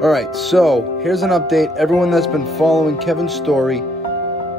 All right, so here's an update. Everyone that's been following Kevin's story,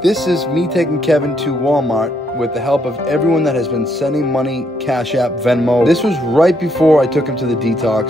this is me taking Kevin to Walmart with the help of everyone that has been sending money, Cash App, Venmo. This was right before I took him to the detox,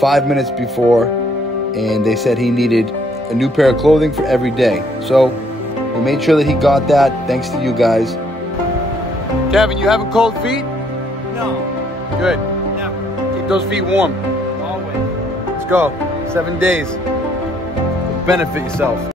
five minutes before, and they said he needed a new pair of clothing for every day. So we made sure that he got that thanks to you guys. Kevin, you having cold feet? No, Good. never. Keep those feet warm. Always. Let's go. Seven days. Benefit yourself.